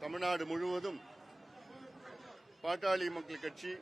தமிழ்நாடு முழுவதும் பாட்டாளி மக்கள் கட்சி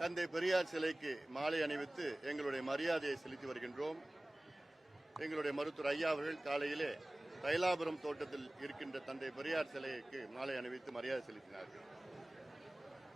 தந்தை பெரியார் சிலைக்கு மாலை அணிவித்து எங்களுடைய மரியாதையை செலுத்தி வருகின்றோம். எங்களுடைய மருத்துவர் ஐயா அவர்கள் காலையிலே தைலாபுரம் தோட்டத்தில் இருக்கின்ற தந்தை பெரியார் சிலைக்கு மாலை அணிவித்து மரியாதை செலுத்தினார்கள்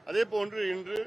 அதே போன்று இன்று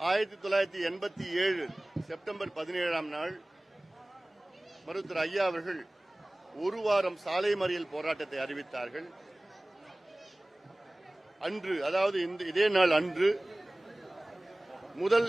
ஆயிரத்தி தொள்ளாயிரத்தி எண்பத்தி ஏழு செப்டம்பர் பதினேழாம் நாள் மருத்துவர் ஐயா அவர்கள் ஒரு வாரம் சாலை மறியல் போராட்டத்தை அறிவித்தார்கள். அன்று அதாவது இந்த இதே நாள் அன்று முதல்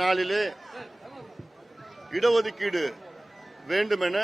நாளிலே இடஒதுக்கீடு வேண்டுமென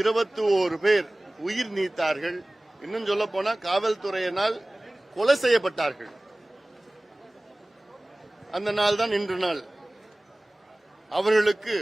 இருபத்தி ஓரு பேர் உயிர் நீத்தார்கள். இன்னும் சொல்ல போனா காவல்துறையினால் கொலை செய்யப்பட்டார்கள். அந்த நாள் தான் இன்று நாள். அவர்களுக்கு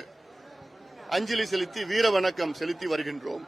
அஞ்சலி செலுத்தி வீர வணக்கம் செலுத்தி வருகின்றோம்.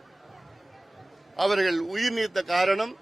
அவர்கள் உயிர் நீத்த காரணம்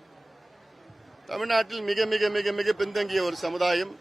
தமிழ்நாட்டில் மிக மிக மிக மிக பின்தங்கிய ஒரு சமுதாயம்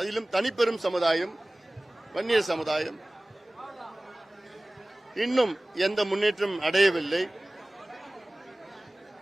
அதிலும் தனிப்பெரும் சமுதாயம் வன்னியர் சமுதாயம். இன்னும் எந்த முன்னேற்றம் அடையவில்லை.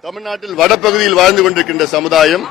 தமிழ்நாட்டில் வடபகுதியில் வாழ்ந்து கொண்டிருக்கின்ற சமுதாயம்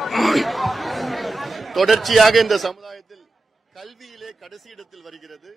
தொடர்ச்சியாக இந்த சமுதாயத்தில் கல்வியிலே கடைசி இடத்தில் வருகிறது.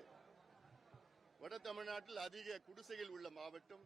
வட தமிழ்நாட்டில் அதிக குடிசைகள் உள்ள மாவட்டம்.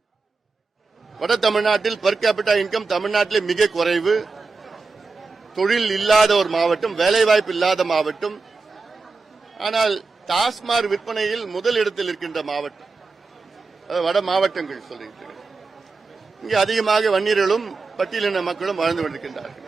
வட தமிழ்நாட்டில் பெர் கேபிட்டா இன்கம் தமிழ்நாட்டிலே மிக குறைவு. தொழில் இல்லாத ஒரு மாவட்டம் வேலைவாய்ப்பு இல்லாத மாவட்டம். ஆனால் டாஸ்மார் விற்பனையில் முதல் இடத்தில் இருக்கின்ற மாவட்டம். வட மாவட்டங்கள் சொல்லிட்டு இங்கே அதிகமாக வன்னியர்களும் பட்டியலின மக்களும் வாழ்ந்து கொண்டிருக்கின்றார்கள்.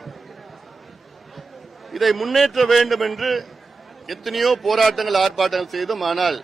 இதை முன்னேற்ற வேண்டும் என்று எத்தனையோ போராட்டங்கள் ஆர்ப்பாட்டங்கள் செய்தும். ஆனால்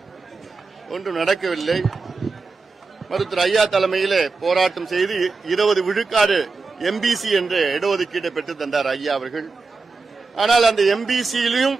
ஒன்றும் நடக்கவில்லை. மருத்துவர் ஐயா தலைமையிலே போராட்டம் செய்து இருபது விழுக்காடு எம்பிசி என்ற இடஒதுக்கீட்டை பெற்று தந்தார் ஐயா அவர்கள். ஆனால் அந்த எம்பிசியிலும்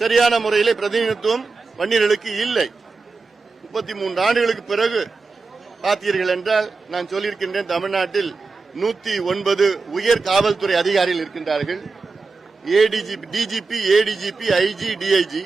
சரியான முறையிலே பிரதிநிதித்துவம் வன்னியர்களுக்கு இல்லை. முப்பத்தி மூன்று ஆண்டுகளுக்கு பிறகு பார்த்தீர்கள் என்றால் நான் சொல்லியிருக்கின்றேன் தமிழ்நாட்டில் நூத்தி ஒன்பது உயர் காவல்துறை அதிகாரிகள் இருக்கின்றார்கள். ADGP DGP ADGP IG DIG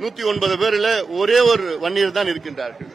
நூத்தி ஒன்பது பேர்ல ஒரே ஒரு வன்னியர் தான் இருக்கின்றார்கள்.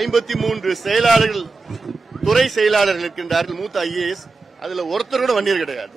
ஐம்பத்தி மூன்று செயலாளர்கள் துறை செயலாளர்கள் இருக்கின்றார்கள் மூத்த ஐஏஎஸ். அதுல ஒருத்தர் கூட வன்னியர் கிடையாது.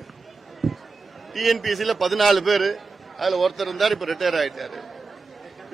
டிஎன்பிஎஸ்சியில் பதினாலு பேர் அதுல ஒருத்தர் இருந்தார் இப்ப ரிட்டையர் ஆயிட்டாரு.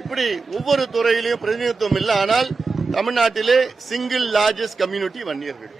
இப்படி ஒவ்வொரு துறையிலையும் பிரதிநிதித்துவம் இல்லை ஆனால் தமிழ்நாட்டிலே சிங்கிள் லார்ஜஸ்ட் கம்யூனிட்டி வன்னியர்கள்.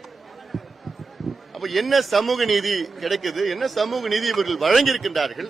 அப்ப என்ன சமூக நீதி கிடைக்குது என்ன சமூக நீதி இவர்கள் வழங்கியிருக்கின்றார்கள்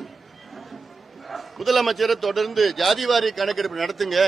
முதலமைச்சரை தொடர்ந்து ஜாதிவாரி கணக்கெடுப்பு நடத்துங்க.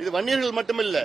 இது வன்னியர்கள் மட்டுமில்ல.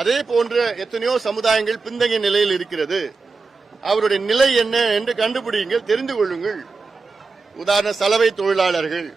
அதே போன்ற எத்தனையோ சமுதாயங்கள் பின்தங்கிய நிலையில் இருக்கிறது. அவருடைய நிலை என்ன என்று கண்டுபிடிங்கள் தெரிந்து கொள்ளுங்கள். உதாரண சலவை தொழிலாளர்கள்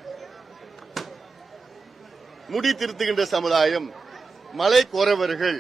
முடி திருத்துகின்ற சமுதாயம் மலை குறவர்கள்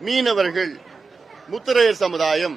மீனவர்கள் முத்திரையர் சமுதாயம்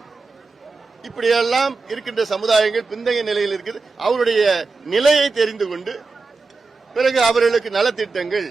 இப்படியெல்லாம் இருக்கின்ற சமுதாயங்கள் பிந்தைய நிலையில் இருக்குது. அவருடைய நிலையை தெரிந்து கொண்டு பிறகு அவர்களுக்கு நலத்திட்டங்கள்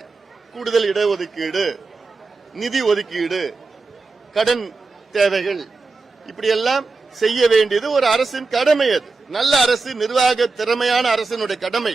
கூடுதல் இடஒதுக்கீடு நிதி ஒதுக்கீடு கடன் தேவைகள் இப்படியெல்லாம் செய்ய வேண்டியது ஒரு அரசின் கடமை அது. நல்ல அரசு நிர்வாக திறமையான அரசினுடைய கடமை.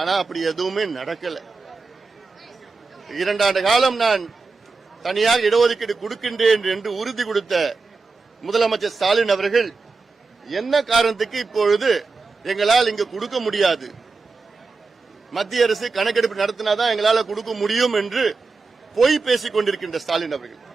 ஆனா அப்படி எதுவுமே நடக்கல. இரண்டாண்டு காலம் நான் தனியாக இடஒதுக்கீடு கொடுக்கின்றேன் என்று உறுதி கொடுத்த முதலமைச்சர் ஸ்டாலின் அவர்கள் என்ன காரணத்துக்கு இப்பொழுது எங்களால் இங்கு கொடுக்க முடியாது? மத்திய அரசு கணக்கெடுப்பு நடத்தினாதான் எங்களால் கொடுக்க முடியும் என்று பொய் பேசிக் கொண்டிருக்கின்ற ஸ்டாலின் அவர்கள்.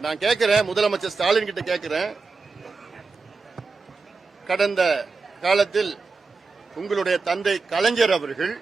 நான் கேட்கிறேன் முதலமைச்சர் ஸ்டாலின் கிட்ட கேட்கிறேன். கடந்த காலத்தில் உங்களுடைய தந்தை கலைஞர் அவர்கள்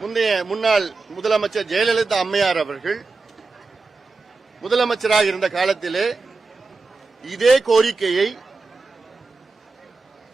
முந்தைய முன்னாள் முதலமைச்சர் ஜெயலலிதா அம்மையார் அவர்கள் முதலமைச்சராக இருந்த காலத்திலே இதே கோரிக்கையை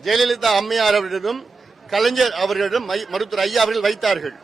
ஜெயலலிதா அம்மையார் அவர்களிடம் கலைஞர் அவர்களிடம் மருத்துவர் ஐயா அவர்கள் வைத்தார்கள்.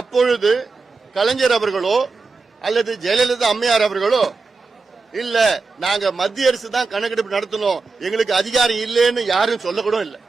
அப்பொழுது கலைஞர் அவர்களோ அல்லது ஜெயலலிதா அம்மையார் அவர்களோ இல்ல நாங்க மத்திய அரசு தான் கணக்கெடுப்பு நடத்தணும். எங்களுக்கு அதிகாரம் இல்லைன்னு யாரும் சொல்லக்கூட இல்லை.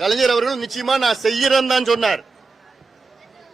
கலைஞர் அவர்களும் நிச்சயமா நான் செய்யறேன்னு தான் சொன்னார்.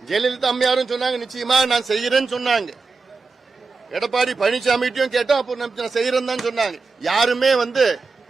ஜெயலலிதா அம்மையாரும் சொன்னாங்க நிச்சயமா நான் செய்யறேன்னு சொன்னாங்க. எடப்பாடி பழனிசாமிட்டையும் கேட்டோம் அப்போ நம்ம நான் தான் சொன்னாங்க. யாருமே வந்து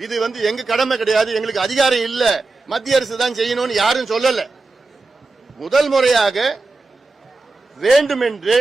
இது வந்து எங்க கடமை கிடையாது எங்களுக்கு அதிகாரம் இல்ல. மத்திய அரசு தான் செய்யணும்னு யாரும் சொல்லல. முதல் முறையாக வேண்டுமென்று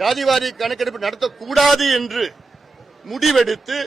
ஜாதிவாரி கணக்கெடுப்பு நடத்தக்கூடாது என்று முடிவெடுத்து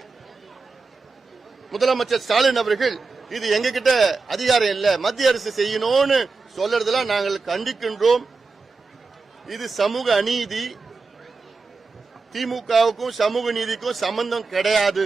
முதலமைச்சர் ஸ்டாலின் அவர்கள் இது எங்ககிட்ட அதிகாரம் இல்ல மத்திய அரசு செய்யணும்னு சொல்றதெல்லாம் நாங்கள் கண்டிக்கின்றோம். இது சமூக அநீதி. திமுகவுக்கும் சமூக நீதிக்கும் சம்பந்தம் கிடையாது.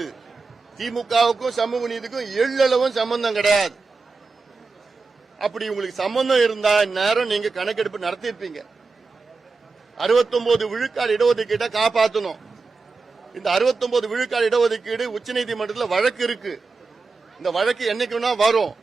திமுகவுக்கும் சமூக நீதிக்கும் எள்ளளவும் சம்பந்தம் கிடையாது. அப்படி உங்களுக்கு சம்பந்தம் இருந்தா நேரம் நீங்க கணக்கெடுப்பு நடத்திருப்பீங்க 69 விழுக்காடு இடஒதுக்கீட்டை காப்பாற்றணும் இந்த 69 விழுக்காடு இடஒதுக்கீடு உச்சநீதிமன்றத்தில் வழக்கு இருக்கு. இந்த வழக்கு என்னைக்குன்னா வரும்.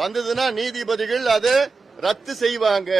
வந்ததுன்னா நீதிபதிகள் அதை ரத்து செய்வாங்க.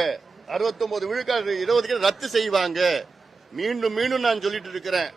69 விழுக்காடு இடஒதுக்கீடு ரத்து செய்வாங்க. மீண்டும் மீண்டும் நான் சொல்லிட்டு இருக்கிறேன்.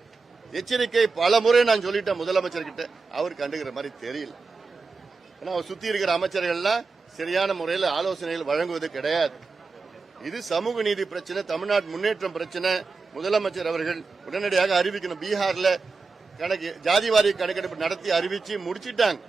எச்சரிக்கை பல முறை நான் சொல்லிட்டேன் முதலமைச்சர்கிட்ட. அவர் கண்டுகிற மாதிரி தெரியல. ஏன்னா அவர் சுத்தி இருக்கிற அமைச்சர்கள்லாம் சரியான முறையில் ஆலோசனைகள் வழங்குவது கிடையாது. இது சமூக நீதி பிரச்சனை தமிழ்நாடு முன்னேற்றம் பிரச்சனை. முதலமைச்சர் அவர்கள் உடனடியாக அறிவிக்கணும். பீகார்ல கணக்கு ஜாதிவாரி கணக்கெடுப்பு நடத்தி அறிவிச்சு முடிச்சிட்டாங்க.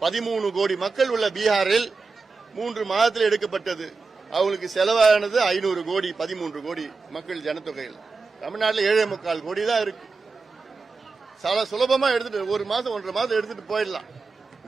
பதிமூணு கோடி மக்கள் உள்ள பீகாரில் மூன்று மாதத்தில் எடுக்கப்பட்டது. அவங்களுக்கு செலவானது ஐநூறு கோடி பதிமூன்று கோடி மக்கள் ஜனத்தொகையில். தமிழ்நாட்டில் ஏழே முக்கால் கோடி தான் இருக்கு. சால சுலபமா எடுத்துட்டு ஒரு மாசம் ஒன்றரை மாசம் எடுத்துட்டு போயிடலாம்.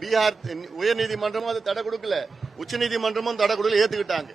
பீகார் உயர் நீதிமன்றமும் அது தடை கொடுக்கல. உச்ச நீதிமன்றமும் தடை கொடுக்கல ஏத்துக்கிட்டாங்க.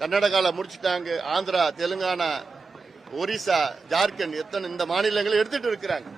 கர்நாடகாவில் முடிச்சுட்டாங்க ஆந்திரா தெலுங்கானா ஒரிசா ஜார்க்கண்ட் எத்தனை இந்த மாநிலங்கள் எடுத்துட்டு இருக்கிறாங்க.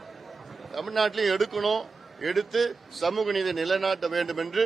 தமிழ்நாட்டிலையும் எடுக்கணும் எடுத்து சமூக நீதி நிலைநாட்ட வேண்டும் என்று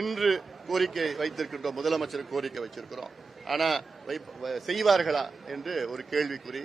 இன்று கோரிக்கை வைத்திருக்கின்றோம் முதலமைச்சர் கோரிக்கை வச்சிருக்கிறோம் ஆனா செய்வார்களா என்று ஒரு கேள்விக்குறி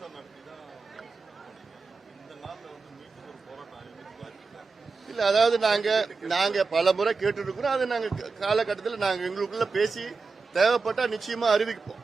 போராட்டம் நடத்தி தான் இந்த நாள்ல வந்து மீண்டும் ஒரு போராட்டம் அறிவித்து இல்ல அதாவது நாங்க நாங்க பல முறை கேட்டுருக்கிறோம். அது நாங்க காலகட்டத்தில் நாங்க எங்களுக்குள்ள பேசி தேவைப்பட்டா நிச்சயமா அறிவிப்போம்.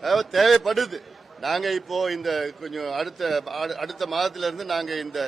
அதாவது தேவைப்படுது. நாங்க இப்போ இந்த கொஞ்சம் அடுத்த அடு- அடுத்த மாதத்துல இருந்து நாங்க இந்த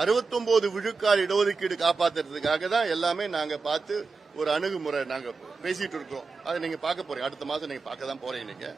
69 விழுக்காடு இடஒதுக்கீடு காப்பாத்துறதுக்காக தான் எல்லாமே நாங்க பார்த்து ஒரு அணுகுமுறை நாங்க பேசிட்டு இருக்கோம். அதை நீங்க பார்க்க போறீங்க. அடுத்த மாதம் நீங்க பார்க்க தான் போறீங்க நீங்க.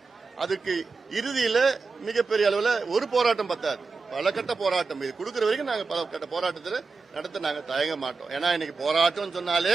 அதுக்கு இறுதியில மிகப்பெரிய அளவில் ஒரு போராட்டம் பத்தாது. பல கட்ட போராட்டம். இது கொடுக்குற வரைக்கும் நாங்க பல கட்ட போராட்டத்தில் நடத்த நாங்க தயங்க மாட்டோம். ஏன்னா இன்னைக்கு போராட்டம்னு சொன்னாலே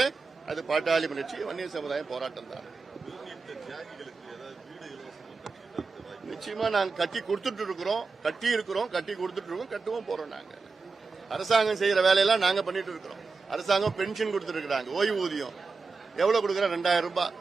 அது பாட்டாளி முயற்சி வன்னிய சமுதாயம் போராட்டம் தான். நிச்சயமா நாங்க கட்டி கொடுத்துட்டு இருக்கிறோம் கட்டி இருக்கிறோம் கட்டி கொடுத்துட்டு இருக்கோம் கட்டுவோம் போறோம் நாங்க. அரசாங்கம் செய்யற வேலையெல்லாம் நாங்க பண்ணிட்டு இருக்கிறோம். அரசாங்கம் பென்ஷன் கொடுத்துருக்காங்க ஓய்வூதியம். எவ்வளவு கொடுக்குறோம் ரெண்டாயிரம் ரூபாய்.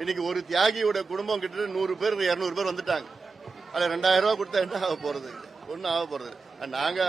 இன்னைக்கு ஒரு தியாகியோட குடும்பம் கிட்ட நூறு பேர் இருநூறு பேர் வந்துட்டாங்க. அதில் ரெண்டாயிரம் ரூபா கொடுத்தா என்ன ஆக போறது? ஒன்றும் ஆக போறது நாங்கள் நாங்க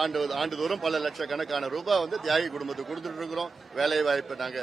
ஆண்டு ஆண்டுதோறும் பல லட்சக்கணக்கான ரூபாய் வந்து தியாகி குடும்பத்துக்கு கொடுத்துட்டு இருக்கிறோம். வேலை வாய்ப்பை நாங்க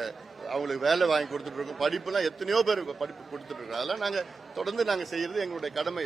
அவங்களுக்கு வேலை வாங்கி கொடுத்துட்டு இருக்கோம். படிப்புலாம் எத்தனையோ பேர் படிப்பு கொடுத்துட்டு இருக்கோம் அதெல்லாம் நாங்க தொடர்ந்து நாங்க செய்யறது எங்களுடைய கடமை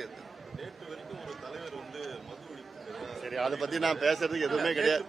நேற்று வரைக்கும் ஒரு தலைவர் வந்து மது ஒழிப்பு சரி அதை பத்தி நான் பேசுறதுக்கு எதுவுமே கிடையாது.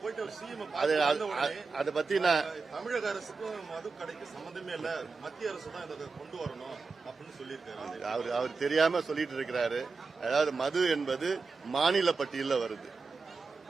அது பத்தி நான் தமிழக அரசுக்கும் மது கடைக்கு சம்பந்தமே இல்ல. மத்திய அரசு தான் இதை கொண்டு வரணும் அப்படின்னு சொல்லியிருக்காரு. அவர் அவர் தெரியாம சொல்லிட்டு இருக்கிறாரு. அதாவது மது என்பது மாநில பட்டியலில் வருது.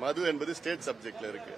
மது என்பது ஸ்டேட் சப்ஜெக்ட்ல இருக்கு.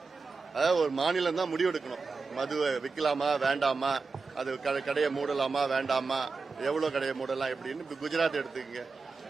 அதாவது ஒரு மாநிலம் தான் முடிவெடுக்கணும். மதுவை விற்கலாமா வேண்டாமா? அது கடையை மூடலாமா வேண்டாமா? எவ்வளவு கடையை மூடலாம் எப்படின்னு இப்ப குஜராத் எடுத்துக்கங்க.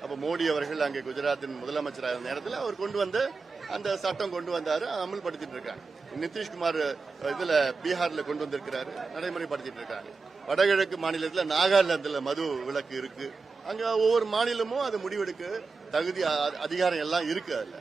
அப்ப மோடி அவர்கள் அங்கே குஜராத்தின் முதலமைச்சராக இருந்த நேரத்தில் அவர் கொண்டு வந்து அந்த சட்டம் கொண்டு வந்தாரு அமல்படுத்திட்டு இருக்காங்க. நிதிஷ்குமார் இதுல பீகார்ல கொண்டு வந்திருக்கிறாரு நடைமுறைப்படுத்திட்டு இருக்காங்க. வடகிழக்கு மாநிலத்தில் நாகாலாந்துல மது விளக்கு இருக்கு. அங்க ஒவ்வொரு மாநிலமும் அது முடிவெடுக்க தகுதி அ- அதிகாரம் எல்லாம் இருக்கு அதுல.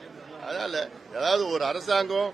அதனால ஏதாவது ஒரு அரசாங்கம்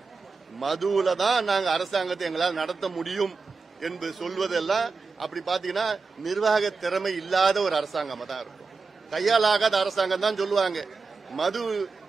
மதுவுல தான் நாங்க அரசாங்கத்தை எங்களால் நடத்த முடியும் என்று சொல்வதெல்லாம் அப்படி பாத்தீங்கன்னா நிர்வாக திறமை இல்லாத ஒரு அரசாங்கமா தான் இருக்கும். கையால் ஆகாத அரசாங்கம் தான் சொல்லுவாங்க. மது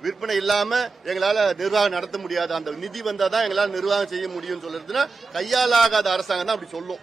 விற்பனை இல்லாம எங்களால நிர்வாகம் நடத்த முடியாது. அந்த நிதி வந்தா தான் எங்களால நிர்வாகம் செய்ய முடியும்னு சொல்றதுன்னா கையாலாகாத அரசாங்கம் தான் அப்படி சொல்லும்.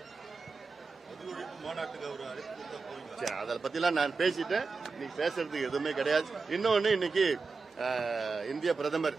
அதை பத்திலாம் நான் பேசிட்டேன். இன்னைக்கு பேசுறதுக்கு எதுவுமே கிடையாது. இன்னொன்னு இன்னைக்கு இந்திய பிரதமர்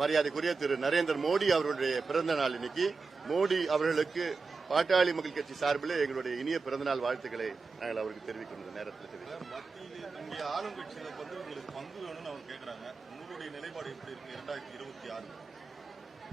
மரியாதைக்குரிய திரு நரேந்திர மோடி அவருடைய பிறந்த நாள் இன்னைக்கு. மோடி அவர்களுக்கு பாட்டாளி மக்கள் கட்சி சார்பில் எங்களுடைய இனிய பிறந்தநாள் வாழ்த்துக்களை நாங்கள் அவருக்கு தெரிவிக்கின்ற நேரத்தில் தெரிவிக்கிறோம் மத்தியில் இங்கே ஆளும் கட்சியில வந்து உங்களுக்கு பங்கு வேணும்னு அவங்க கேக்குறாங்க உங்களுடைய நிலைப்பாடு எப்படி இருக்கு இரண்டாயிரத்தி இருபத்தி ஆறு ஆளு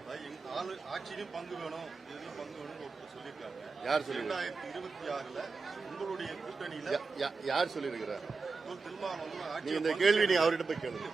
ஆட்சியிலும் பங்கு வேணும் இதுலயும் பங்கு வேணும்னு சொல்லியிருக்காங்க யார் சொல்லி இரண்டாயிரத்தி இருபத்தி ஆறுல உங்களுடைய கூட்டணியில யார் சொல்லியிருக்கிறார்? திருமாவளவன் நீ இந்த கேள்வி நீ அவர்கிட்ட போய் கேளுங்க.